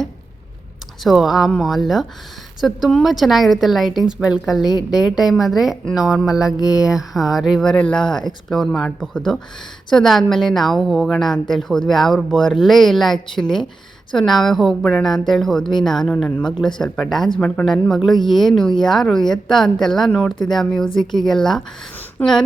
ಸೊ ಆ ಮಾಲ್ ಸೊ ತುಂಬ ಚೆನ್ನಾಗಿರುತ್ತೆ ಲೈಟಿಂಗ್ಸ್ ಬೆಳಕಲ್ಲಿ. ಡೇ ಟೈಮ್ ಆದರೆ ನಾರ್ಮಲಾಗಿ ರಿವರೆಲ್ಲ ಎಕ್ಸ್ಪ್ಲೋರ್ ಮಾಡಬಹುದು. ಸೊ ಅದಾದಮೇಲೆ ನಾವು ಹೋಗೋಣ ಅಂತೇಳಿ ಹೋದ್ವಿ. ಅವ್ರು ಬರಲೇ ಇಲ್ಲ ಆ್ಯಕ್ಚುಲಿ ಸೊ ನಾವೇ ಹೋಗ್ಬಿಡೋಣ ಅಂತೇಳಿ ಹೋದ್ವಿ. ನಾನು ನನ್ನ ಮಗಳು ಸ್ವಲ್ಪ ಡ್ಯಾನ್ಸ್ ಮಾಡ್ಕೊಂಡು ನನ್ನ ಮಗಳು ಏನು, ಯಾರು ಎತ್ತ ಅಂತೆಲ್ಲ ನೋಡ್ತಿದ್ದೆ ಆ ಮ್ಯೂಸಿಕ್ಕಿಗೆಲ್ಲ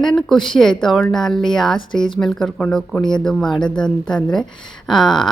ನನಗೆ ಖುಷಿ ಆಯಿತು. ಅವಳನ್ನ ಅಲ್ಲಿ ಆ ಸ್ಟೇಜ್ ಮೇಲೆ ಕರ್ಕೊಂಡೋಗಿ ಕುಣಿಯೋದು ಮಾಡೋದು ಅಂತಂದರೆ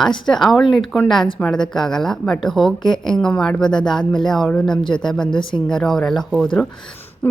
ಅಷ್ಟು ಅವಳನ್ನ ಇಟ್ಕೊಂಡು ಡ್ಯಾನ್ಸ್ ಮಾಡೋದಕ್ಕಾಗಲ್ಲ. ಬಟ್ ಹೋಗಿ ಹೆಂಗೆ ಮಾಡ್ಬೋದು. ಅದಾದಮೇಲೆ ಅವಳು ನಮ್ಮ ಜೊತೆ ಬಂದು ಸಿಂಗರು ಅವರೆಲ್ಲ ಹೋದರು.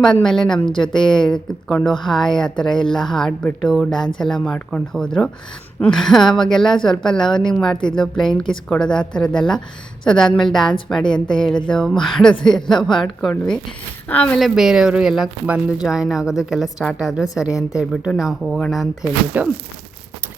ಬಂದಮೇಲೆ ನಮ್ಮ ಜೊತೆ ಕುತ್ಕೊಂಡು ಹಾಯ್ ಆ ಥರ ಎಲ್ಲ ಹಾಡಿಬಿಟ್ಟು ಡ್ಯಾನ್ಸ್ ಎಲ್ಲ ಮಾಡ್ಕೊಂಡು ಹೋದರು. ಅವಾಗೆಲ್ಲ ಸ್ವಲ್ಪ ಲರ್ನಿಂಗ್ ಮಾಡ್ತಿದ್ಲು ಪ್ಲೇನ್ ಕಿಸ್ ಕೊಡೋದು ಆ ಥರದ್ದೆಲ್ಲ. ಸೊ ಅದಾದಮೇಲೆ ಡ್ಯಾನ್ಸ್ ಮಾಡಿ ಅಂತ ಹೇಳಿದ್ದು, ಮಾಡೋದು ಎಲ್ಲ ಮಾಡ್ಕೊಂಡ್ವಿ. ಆಮೇಲೆ ಬೇರೆಯವರು ಎಲ್ಲ ಬಂದು ಜಾಯಿನ್ ಆಗೋದಕ್ಕೆಲ್ಲ ಸ್ಟಾರ್ಟ್ ಆದರು, ಸರಿ ಅಂತ ಹೇಳ್ಬಿಟ್ಟು ನಾವು ಹೋಗೋಣ ಅಂತ ಹೇಳಿಬಿಟ್ಟು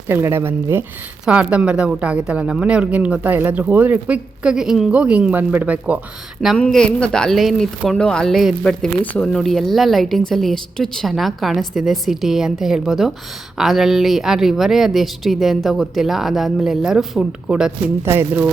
ಕೆಳಗಡೆ ಬಂದ್ವಿ. ಸೊ ಅರ್ಧಂಬರ್ಧ ಊಟ ಆಗಿತ್ತಲ್ಲ ನಮ್ಮನೆಯವ್ರಿಗೇನು ಗೊತ್ತಾ? ಎಲ್ಲಾದರೂ ಹೋದರೆ ಕ್ವಿಕ್ಕಾಗಿ ಹಿಂಗೋಗಿ ಹಿಂಗೆ ಬಂದುಬಿಡ್ಬೇಕು. ನಮಗೆ ಏನು ಗೊತ್ತಾ? ಅಲ್ಲೇ ನಿಂತ್ಕೊಂಡು ಅಲ್ಲೇ ಇದ್ಬಿಡ್ತೀವಿ. ಸೊ ನೋಡಿ, ಎಲ್ಲ ಲೈಟಿಂಗ್ಸಲ್ಲಿ ಎಷ್ಟು ಚೆನ್ನಾಗಿ ಕಾಣಿಸ್ತಿದೆ ಸಿಟಿ ಅಂತ ಹೇಳ್ಬೋದು. ಅದರಲ್ಲಿ ಆ ರಿವರೇ ಅದು ಎಷ್ಟು ಇದೆ ಅಂತ ಗೊತ್ತಿಲ್ಲ. ಅದಾದಮೇಲೆ ಎಲ್ಲರೂ ಫುಡ್ ಕೂಡ ತಿಂತಾಯಿದ್ರು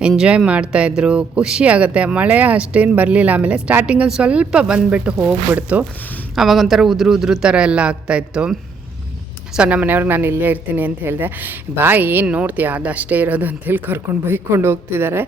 ಎಂಜಾಯ್ ಮಾಡ್ತಾಯಿದ್ರು ಖುಷಿ ಆಗುತ್ತೆ. ಮಳೆ ಅಷ್ಟೇನು ಬರಲಿಲ್ಲ. ಆಮೇಲೆ ಸ್ಟಾರ್ಟಿಂಗಲ್ಲಿ ಸ್ವಲ್ಪ ಬಂದುಬಿಟ್ಟು ಹೋಗ್ಬಿಡ್ತು. ಆವಾಗ ಒಂಥರ ಉದುರು ಉದುರು ಥರ ಎಲ್ಲ ಆಗ್ತಾಯಿತ್ತು ಸೊ ನಮ್ಮ ಮನೆಯವ್ರಿಗೆ ನಾನು ಇಲ್ಲೇ ಇರ್ತೀನಿ ಅಂತ ಹೇಳಿದೆ, ಬಾ, ಏನು ನೋಡ್ತೀಯ? ಅದು ಅಷ್ಟೇ ಇರೋದು ಅಂತೇಳಿ ಕರ್ಕೊಂಡು ಬೈಕೊಂಡು ಹೋಗ್ತಿದ್ದಾರೆ.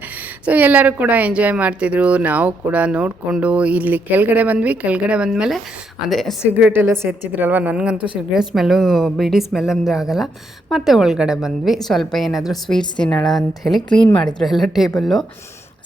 ಸೊ ಎಲ್ಲರೂ ಕೂಡ ಎಂಜಾಯ್ ಮಾಡ್ತಿದ್ರು. ನಾವು ಕೂಡ ನೋಡಿಕೊಂಡು ಇಲ್ಲಿ ಕೆಳಗಡೆ ಬಂದ್ವಿ. ಕೆಳಗಡೆ ಬಂದಮೇಲೆ ಅದೇ ಸಿಗ್ರೆಟ್ ಎಲ್ಲ ಸೇರ್ತಿದ್ರಲ್ವ ನನಗಂತೂ ಸಿಗ್ರೆಟ್ ಸ್ಮೆಲ್ಲು ಬಿಡಿ ಸ್ಮೆಲ್ ಅಂದರೆ ಆಗಲ್ಲ. ಮತ್ತು ಒಳಗಡೆ ಬಂದ್ವಿ. ಸ್ವಲ್ಪ ಏನಾದರೂ ಸ್ವೀಟ್ಸ್ ತಿನ್ನೋಣ ಅಂಥೇಳಿ ಕ್ಲೀನ್ ಮಾಡಿದರು ಎಲ್ಲ ಟೇಬಲ್ಲು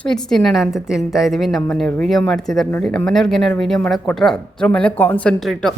ಸ್ವೀಟ್ಸ್ ತಿನ್ನೋಣ ಅಂತ ತಿಂತಾ ಇದ್ದೀವಿ ನಮ್ಮ ಮನೆಯವ್ರು ವೀಡಿಯೋ ಮಾಡ್ತಿದ್ದಾರೆ ನೋಡಿ. ನಮ್ಮ ಮನೆಯವ್ರಿಗೆ ಏನಾದ್ರು ವೀಡಿಯೋ ಮಾಡೋಕೆ ಕೊಟ್ಟರೆ ಅದ್ರ ಮೇಲೆ ಕಾನ್ಸಂಟ್ರೇಟು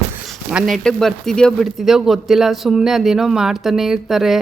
ಆ ನೆಟ್ಟಿಗೆ ಬರ್ತಿದೆಯೋ ಬಿಡ್ತಿದೆಯೋ ಗೊತ್ತಿಲ್ಲ. ಸುಮ್ಮನೆ ಅದೇನೋ ಮಾಡ್ತಾನೆ ಇರ್ತಾರೆ.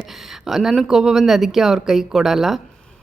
ನನಗೆ ಕೋಪ ಬಂದು ಅದಕ್ಕೆ ಅವ್ರ ಕೈ ಕೊಡಲ್ಲ.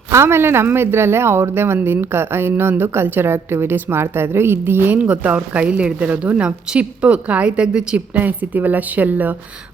ಆಮೇಲೆ ನಮ್ಮ ಇದರಲ್ಲೇ ಅವ್ರದ್ದೇ ಒಂದು ಇನ್ ಇನ್ನೊಂದು ಕಲ್ಚರ್ ಆ್ಯಕ್ಟಿವಿಟೀಸ್ ಮಾಡ್ತಾಯಿದ್ರು ಇದು ಏನು ಗೊತ್ತಾ ಅವ್ರ ಕೈಲಿ ಹಿಡ್ದಿರೋದು? ನಾವು ಚಿಪ್ ಕಾಯಿ ತೆಗೆದು ಚಿಪ್ನ ಎಸಿತೀವಲ್ಲ ಶೆಲ್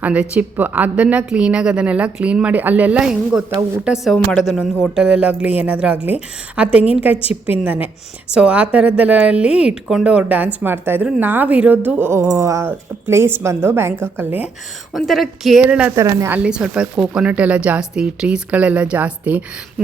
ಅಂದರೆ ಚಿಪ್ ಅದನ್ನು ಕ್ಲೀನಾಗಿ ಅದನ್ನೆಲ್ಲ ಕ್ಲೀನ್ ಮಾಡಿ, ಅಲ್ಲೆಲ್ಲ ಹೆಂಗೆ ಗೊತ್ತಾ ಊಟ ಸರ್ವ್ ಮಾಡೋದು ಒಂದು ಹೋಟೆಲಲ್ಲಾಗಲಿ ಏನಾದರೂ ಆಗಲಿ, ಆ ತೆಂಗಿನಕಾಯಿ ಚಿಪ್ಪಿಂದನೇ ಸೊ ಆ ಥರದಲ್ಲಿ ಇಟ್ಕೊಂಡು ಅವ್ರು ಡ್ಯಾನ್ಸ್ ಮಾಡ್ತಾಯಿದ್ರು ನಾವಿರೋದು ಪ್ಲೇಸ್ ಬಂದು ಬ್ಯಾಂಕಾಕಲ್ಲಿ ಒಂಥರ ಕೇರಳ ಥರನೇ ಅಲ್ಲಿ ಸ್ವಲ್ಪ ಕೋಕೋನಟ್ ಎಲ್ಲ ಜಾಸ್ತಿ ಟ್ರೀಸ್ಗಳೆಲ್ಲ ಜಾಸ್ತಿ.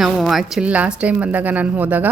ನಾವು ಆ್ಯಕ್ಚುಲಿ ಲಾಸ್ಟ್ ಟೈಮ್ ಬಂದಾಗ ನಾನು ಹೋದಾಗ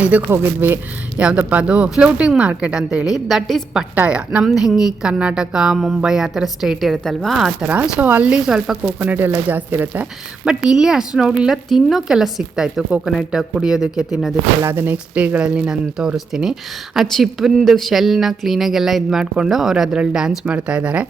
ಇದಕ್ಕೆ ಹೋಗಿದ್ವಿ. ಯಾವುದಪ್ಪ ಅದು? ಫ್ಲೋಟಿಂಗ್ ಮಾರ್ಕೆಟ್ ಅಂತೇಳಿ. That is Pattaya. ನಮ್ದು ಹೆಂಗೆ ಕರ್ನಾಟಕ, ಮುಂಬೈ ಆ ಥರ ಸ್ಟೇಟ್ ಇರುತ್ತಲ್ವ? ಆ ಥರ. ಸೊ ಅಲ್ಲಿ ಸ್ವಲ್ಪ ಕೋಕೋನಟ್ ಎಲ್ಲ ಜಾಸ್ತಿ ಇರುತ್ತೆ. ಬಟ್ ಇಲ್ಲಿ ಅಷ್ಟು ನೋಡಲಿಲ್ಲ ತಿನ್ನೋಕ್ಕೆಲ್ಲ ಸಿಗ್ತಾಯಿತ್ತು ಕೋಕೋನಟ್ ಕುಡಿಯೋದಕ್ಕೆ, ತಿನ್ನೋದಕ್ಕೆಲ್ಲ. ಅದು ನೆಕ್ಸ್ಟ್ ಡೇಗಳಲ್ಲಿ ನಾನು ತೋರಿಸ್ತೀನಿ. ಆ ಚಿಪ್ಪಿಂದು ಶೆಲ್ನ ಕ್ಲೀನಾಗೆಲ್ಲ ಇದು ಮಾಡಿಕೊಂಡು ಅವ್ರು ಅದರಲ್ಲಿ ಡ್ಯಾನ್ಸ್ ಮಾಡ್ತಾ ಇದ್ದಾರೆ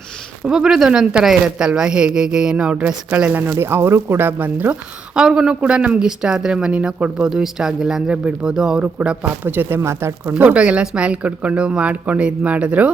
ಒಬ್ಬೊಬ್ರದ್ದು ಒಂದೊಂದು ಥರ ಇರುತ್ತಲ್ವ? ಹೇಗೆ ಹೇಗೆ, ಏನೋ ಡ್ರೆಸ್ಗಳೆಲ್ಲ ನೋಡಿ. ಅವರು ಕೂಡ ಬಂದರು. ಅವ್ರಿಗೂ ಕೂಡ ನಮ್ಗೆ ಇಷ್ಟ ಆದರೆ ಮನಿನ ಕೊಡ್ಬೋದು, ಇಷ್ಟ ಆಗಿಲ್ಲ ಅಂದರೆ ಬಿಡ್ಬೋದು. ಅವರು ಕೂಡ ಪಾಪ ಜೊತೆ ಮಾತಾಡ್ಕೊಂಡು ಫೋಟೋಗೆಲ್ಲ ಸ್ಮೈಲ್ ಕೊಟ್ಕೊಂಡು ಮಾಡ್ಕೊಂಡು ಇದು ಮಾಡಿದ್ರು.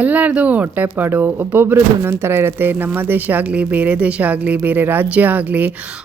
ಎಲ್ಲರದು ಹೊಟ್ಟೆಪಾಡು ಒಬ್ಬೊಬ್ರದ್ದು ಒಂದೊಂದು ಥರ ಇರುತ್ತೆ. ನಮ್ಮ ದೇಶ ಆಗಲಿ, ಬೇರೆ ದೇಶ ಆಗಲಿ, ಬೇರೆ ರಾಜ್ಯ ಆಗಲಿ,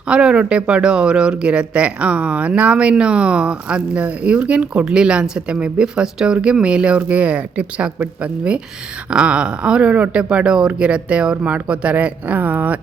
ಅವ್ರವ್ರ ಹೊಟ್ಟೆಪಾಡು ಅವ್ರವ್ರಿಗಿರುತ್ತೆ. ನಾವೇನು ಅದನ್ನ ಇವ್ರಿಗೇನು ಕೊಡಲಿಲ್ಲ ಅನಿಸುತ್ತೆ, ಮೇ ಬಿ ಫಸ್ಟ್ ಅವ್ರಿಗೆ, ಮೇಲೆ ಅವ್ರಿಗೆ ಟಿಪ್ಸ್ ಹಾಕ್ಬಿಟ್ಟು ಬಂದ್ವಿ. ಅವ್ರವ್ರ ಹೊಟ್ಟೆಪಾಡು ಅವ್ರಿಗಿರುತ್ತೆ, ಅವ್ರು ಮಾಡ್ಕೋತಾರೆ.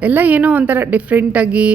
ಎಲ್ಲ ಏನೋ ಒಂಥರ ಡಿಫ್ರೆಂಟಾಗಿ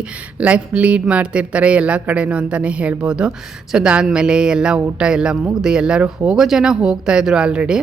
ಲೈಫ್ ಲೀಡ್ ಮಾಡ್ತಿರ್ತಾರೆ ಎಲ್ಲ ಕಡೆನೂ ಅಂತಲೇ ಹೇಳ್ಬೋದು. ಸೊ ಅದಾದಮೇಲೆ ಎಲ್ಲ ಊಟ ಎಲ್ಲ ಮುಗ್ದು ಎಲ್ಲರೂ ಹೋಗೋ ಜನ ಹೋಗ್ತಾಯಿದ್ರು ಆಲ್ರೆಡಿ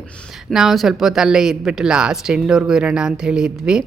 ನಾವು ಸ್ವಲ್ಪ ಹೊತ್ತು ಅಲ್ಲೇ ಇದ್ಬಿಟ್ಟು ಲಾಸ್ಟ್ ಎಂಡೋರ್ಗೂ ಇರೋಣ ಅಂತ ಹೇಳಿ ಇದ್ವಿ.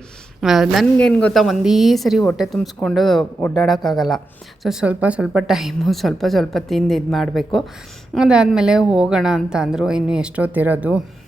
ನನಗೇನು ಗೊತ್ತಾ, ಒಂದೇ ಸರಿ ಹೊಟ್ಟೆ ತುಂಬಿಸ್ಕೊಂಡು ಓಡಾಡೋಕ್ಕಾಗಲ್ಲ ಸೊ ಸ್ವಲ್ಪ ಸ್ವಲ್ಪ ಟೈಮು ಸ್ವಲ್ಪ ಸ್ವಲ್ಪ ತಿಂದು ಇದು ಮಾಡಬೇಕು ಅದಾದಮೇಲೆ ಹೋಗೋಣ ಅಂತ ಅಂದರು. ಇನ್ನು ಎಷ್ಟೊತ್ತಿರೋದು?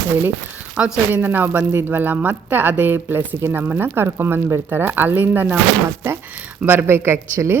ಅಂತ ಹೇಳಿ ಔಟ್ ಸೈಡಿಂದ ನಾವು ಬಂದಿದ್ವಲ್ಲ, ಮತ್ತೆ ಅದೇ ಪ್ಲೇಸಿಗೆ ನಮ್ಮನ್ನು ಕರ್ಕೊಂಬಂದುಬಿಡ್ತಾರೆ. ಅಲ್ಲಿಂದ ನಾವು ಮತ್ತೆ ಬರಬೇಕು ಆ್ಯಕ್ಚುಲಿ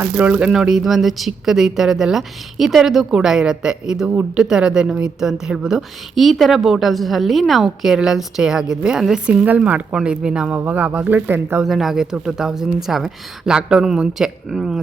ಅದ್ರೊಳಗೆ ನೋಡಿ ಇದು ಒಂದು ಚಿಕ್ಕದು ಈ ಥರದ್ದೆಲ್ಲ ಈ ಥರದ್ದು ಕೂಡ ಇರುತ್ತೆ. ಇದು ವುಡ್ ಥರದ್ದೇನೋ ಇತ್ತು ಅಂತ ಹೇಳ್ಬೋದು. ಈ ಥರ ಬೋಟಲ್ಸಲ್ಲಿ ನಾವು ಕೇರಳಲ್ಲಿ ಸ್ಟೇ ಆಗಿದ್ವಿ. ಅಂದರೆ ಸಿಂಗಲ್ ಮಾಡ್ಕೊಂಡಿದ್ವಿ ನಾವು ಅವಾಗ. ಆವಾಗಲೇ ಟೆನ್ ತೌಸಂಡ್ ಆಗಿತ್ತು ಟು ತೌಸಂಡ್ ಸೆವೆನ್ ಲಾಕ್ಡೌನ್ಗೆ ಮುಂಚೆ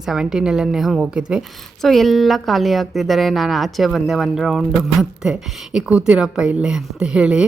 ಸೆವೆಂಟೀನಲ್ಲೇ ಹೋಗಿದ್ವಿ. ಸೊ ಎಲ್ಲ ಖಾಲಿ ಆಗ್ತಿದ್ದಾರೆ. ನಾನು ಆಚೆ ಬಂದೆ, ಒಂದು ರೌಂಡು ಮತ್ತೆ. ಈ ಕೂತಿರಪ್ಪ ಇಲ್ಲೇ ಅಂತ ಹೇಳಿ.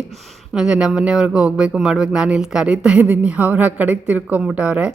ಅಂದರೆ ನಮ್ಮ ಮನೆಯವ್ರಿಗೂ ಹೋಗಬೇಕು, ಮಾಡ್ಬೇಕು, ನಾನು ಇಲ್ಲಿ ಕರೀತಾ ಇದ್ದೀನಿ, ಅವ್ರು ಆ ಕಡೆಗೆ ತಿರ್ಕೊಂಬಿಟ್ಟವ್ರೆ.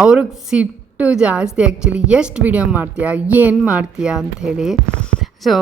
ಅವ್ರಿಗೆ ಸಿಟ್ಟು ಜಾಸ್ತಿ ಆ್ಯಕ್ಚುಲಿ ಎಷ್ಟು ವಿಡಿಯೋ ಮಾಡ್ತೀಯಾ, ಏನು ಮಾಡ್ತೀಯಾ ಅಂಥೇಳಿ ಸೊ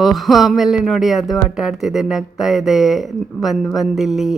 ಆಮೇಲೆ ನೋಡಿ ಅದು ಆಟ ಆಡ್ತಿದೆ, ನಗ್ತಾ ಇದೆ, ಬಂದು, ಬಂದಿಲ್ಲಿ.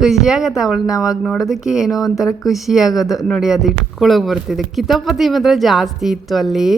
ಖುಷಿಯಾಗತ್ತೆ ಅವಳು ನಾವಾಗ ನೋಡೋದಕ್ಕೆ ಏನೋ ಒಂಥರ ಖುಷಿಯಾಗೋದು ನೋಡಿ ಅದು ಇಟ್ಕೊಳ್ಳೋಕೆ ಬರ್ತಿದೆ. ಕಿತಾಪತಿ ಮಾತ್ರ ಜಾಸ್ತಿ ಇತ್ತು ಅಲ್ಲಿ.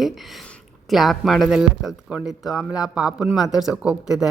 ಕ್ಲ್ಯಾಪ್ ಮಾಡೋದೆಲ್ಲ ಕಲ್ತ್ಕೊಂಡಿತ್ತು. ಆಮೇಲೆ ಆ ಪಾಪನ ಮಾತಾಡ್ಸೋಕೆ ಹೋಗ್ತಿದೆ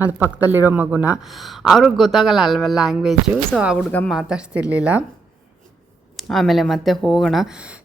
ಅದು ಪಕ್ಕದಲ್ಲಿರೋ ಮಗುನ. ಅವ್ರಿಗೆ ಗೊತ್ತಾಗಲ್ಲ ಅಲ್ವ ಲ್ಯಾಂಗ್ವೇಜು ಸೊ ಆ ಹುಡ್ಗ ಮಾತಾಡ್ಸ್ತಿರ್ಲಿಲ್ಲ. ಆಮೇಲೆ ಮತ್ತೆ ಹೋಗೋಣ.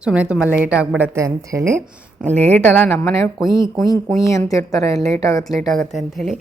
ಸುಮ್ಮನೆ ತುಂಬ ಲೇಟ್ ಆಗಿಬಿಡತ್ತೆ ಅಂಥೇಳಿ. ಲೇಟಲ್ಲ ನಮ್ಮನೆಯವ್ರು ಕುಯ್ ಕುಯ್ ಕುಯ್ ಅಂತಿರ್ತಾರೆ ಲೇಟ್ ಆಗುತ್ತೆ ಲೇಟ್ ಆಗುತ್ತೆ ಅಂಥೇಳಿ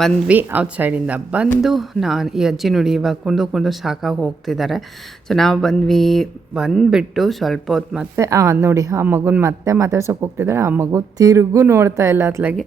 ಬಂದ್ವಿ ಔಟ್ ಸೈಡಿಂದ ಬಂದು ನಾನು, ಈ ಅಜ್ಜಿ ನೋಡಿ ಇವಾಗ ಕುಂದು ಕುಂಡು ಸಾಕಾಗಿ ಹೋಗ್ತಿದ್ದಾರೆ. ಸೊ ನಾವು ಬಂದ್ವಿ, ಬಂದುಬಿಟ್ಟು ಸ್ವಲ್ಪ ಹೊತ್ತು ಮತ್ತೆ ನೋಡಿ, ಆ ಮಗುನ ಮತ್ತೆ ಮಾತಾಡ್ಸೋಕೆ ಹೋಗ್ತಿದ್ದಾರೆ. ಆ ಮಗು ತಿರುಗು ನೋಡ್ತಾ ಇಲ್ಲ ಅತ್ಲಾಗಿ.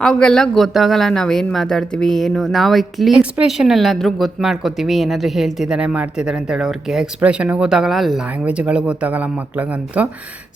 ಅವಾಗೆಲ್ಲ ಗೊತ್ತಾಗಲ್ಲ ನಾವೇನು ಮಾತಾಡ್ತೀವಿ, ಏನು. ನಾವು ಇಟ್ಲಿ ಎಕ್ಸ್ಪ್ರೆಷನಲ್ಲಾದರೂ ಗೊತ್ತು ಮಾಡ್ಕೋತೀವಿ, ಏನಾದರೂ ಹೇಳ್ತಿದ್ದಾರೆ ಮಾಡ್ತಿದ್ದಾರೆ ಅಂತೇಳಿ ಅವ್ರಿಗೆ ಎಕ್ಸ್ಪ್ರೆಷನ್ ಗೊತ್ತಾಗಲ್ಲ ಲ್ಯಾಂಗ್ವೇಜ್ಗಳು ಗೊತ್ತಾಗಲ್ಲ ಮಕ್ಳಿಗಂತೂ.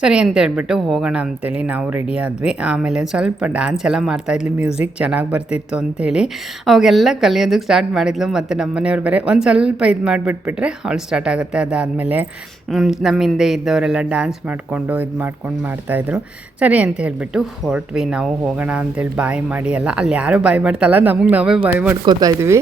ಸರಿ ಅಂತ ಹೇಳ್ಬಿಟ್ಟು ಹೋಗೋಣ ಅಂತೇಳಿ ನಾವು ರೆಡಿ ಆದ್ವಿ. ಆಮೇಲೆ ಸ್ವಲ್ಪ ಡ್ಯಾನ್ಸ್ ಎಲ್ಲ ಮಾಡ್ತಾಯಿದ್ವಿ ಮ್ಯೂಸಿಕ್ ಚೆನ್ನಾಗಿ ಬರ್ತಿತ್ತು ಅಂಥೇಳಿ ಅವಾಗೆಲ್ಲ ಕಲಿಯೋದಕ್ಕೆ ಸ್ಟಾರ್ಟ್ ಮಾಡಿದ್ಲು. ಮತ್ತು ನಮ್ಮ ಮನೆಯವ್ರು ಬೇರೆ ಒಂದು ಸ್ವಲ್ಪ ಇದು ಮಾಡಿಬಿಟ್ಬಿಟ್ರೆ ಅವಳು ಸ್ಟಾರ್ಟ್ ಆಗುತ್ತೆ. ಅದಾದಮೇಲೆ ನಮ್ಮ ಹಿಂದೆ ಇದ್ದವರೆಲ್ಲ ಡ್ಯಾನ್ಸ್ ಮಾಡಿಕೊಂಡು, ಇದು ಮಾಡ್ಕೊಂಡು ಮಾಡ್ತಾಯಿದ್ರು ಸರಿ ಅಂತ ಹೇಳಿಬಿಟ್ಟು ಹೊರಟ್ವಿ. ನಾವು ಹೋಗೋಣ ಅಂತೇಳಿ ಬಾಯ್ ಮಾಡಿ ಎಲ್ಲ. ಅಲ್ಲಿ ಯಾರು ಬಾಯ್ ಮಾಡ್ತಲ್ಲ, ನಮಗೆ ನಾವೇ ಬಾಯ್ ಮಾಡ್ಕೋತಾ ಇದ್ವಿ.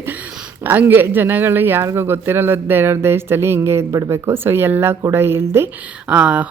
ಹಂಗೆ ಜನಗಳು ಯಾರಿಗೂ ಗೊತ್ತಿರಲ್ಲ ಬೇರೆಯವ್ರ ದೇಶದಲ್ಲಿ ಹಿಂಗೆ ಇದ್ಬಿಡಬೇಕು. ಸೊ ಎಲ್ಲ ಕೂಡ ಇಲ್ದಿ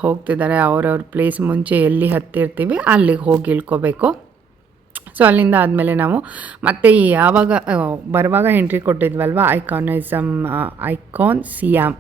ಹೋಗ್ತಿದ್ದಾರೆ. ಅವ್ರವ್ರ ಪ್ಲೇಸ್ ಮುಂಚೆ ಎಲ್ಲಿ ಹತ್ತಿರ್ತೀವಿ, ಅಲ್ಲಿಗೆ ಹೋಗಿ ಇಳ್ಕೋಬೇಕು. ಸೊ ಅಲ್ಲಿಂದ ಆದಮೇಲೆ ನಾವು ಮತ್ತೆ ಯಾವಾಗ ಬರುವಾಗ ಎಂಟ್ರಿ ಕೊಟ್ಟಿದ್ವಲ್ವ? ಐಕಾನಿಸಮ್ ಐಕಾನ್ ಸಿಯಾಮ್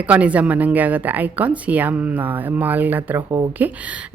ಐಕಾನಿಸಮ್ ಅನ್ನಂಗೆ ಆಗುತ್ತೆ. ಐಕಾನ್ ಸಿ ಎಂ ಮಾಲ್ ಹತ್ರ ಹೋಗಿ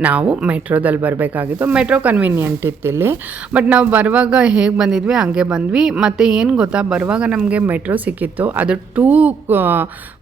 ನಾವು ಮೆಟ್ರೋದಲ್ಲಿ ಬರಬೇಕಾಗಿತ್ತು. ಮೆಟ್ರೋ ಕನ್ವೀನಿಯೆಂಟ್ ಇತ್ತು ಇಲ್ಲಿ. ಬಟ್ ನಾವು ಬರುವಾಗ ಹೇಗೆ ಬಂದಿದ್ವಿ? ಹಂಗೆ ಬಂದ್ವಿ. ಮತ್ತು ಏನು ಗೊತ್ತಾ? ಬರುವಾಗ ನಮಗೆ ಮೆಟ್ರೋ ಸಿಕ್ಕಿತ್ತು. ಅದು ಟೂ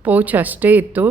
ಪೋಚ್ ಅಷ್ಟೇ ಇತ್ತು.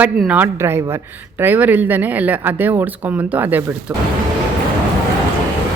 ಬಟ್ ನಾಟ್ ಡ್ರೈವರ್ ಡ್ರೈವರ್ ಇಲ್ದೇ ಎಲ್ಲ ಅದೇ ಓಡಿಸ್ಕೊಂಬಂತು, ಅದೇ ಬಿಡ್ತು.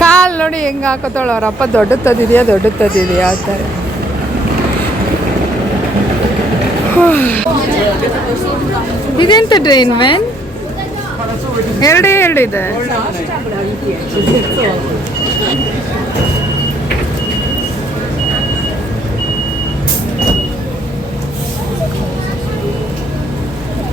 ಕಾಲು ನೋಡಿ ಹೆಂಗೆ ಹಾಕೋತಾಳು ಅವರಪ್ಪ. ದೊಡ್ಡ ತದಿದೆಯಾ ದೊಡ್ಡ ತದಿದೆಯಾ ಆ ಥರ ಇದೆಂತ ಟ್ರೈನ್ ಮ್ಯಾನ್ ಎರಡೇ ಎರಡಿದೆ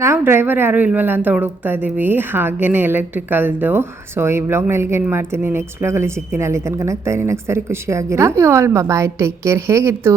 ನಾವು ಡ್ರೈವರ್ ಯಾರೂ ಇಲ್ವಲ್ಲ ಅಂತ ಹುಡುಕ್ತಾ ಇದ್ದೀವಿ ಹಾಗೇ ಎಲೆಕ್ಟ್ರಿಕಲ್ದು ಸೊ ಈ ವ್ಲಾಗ್ನ ಎಲ್ಲಿಗೇನು ಮಾಡ್ತೀನಿ? ನೆಕ್ಸ್ಟ್ ವ್ಲಾಗಲ್ಲಿ ಸಿಗ್ತೀನಿ. ಅಲ್ಲಿ ತನಕ ನಗ್ತಾ ಇದ್ದೀನಿ ನೆಕ್ಸ್ಟ್ ಸರಿ ಖುಷಿಯಾಗಿರಿ. You all bye take care ಹೇಗಿತ್ತು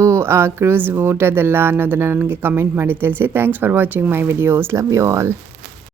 ಕ್ರೂಸ್ ಊಟದೆಲ್ಲ ಅನ್ನೋದನ್ನು ನನಗೆ ಕಮೆಂಟ್ ಮಾಡಿ ತಿಳಿಸಿ. Thanks for watching my videos love you all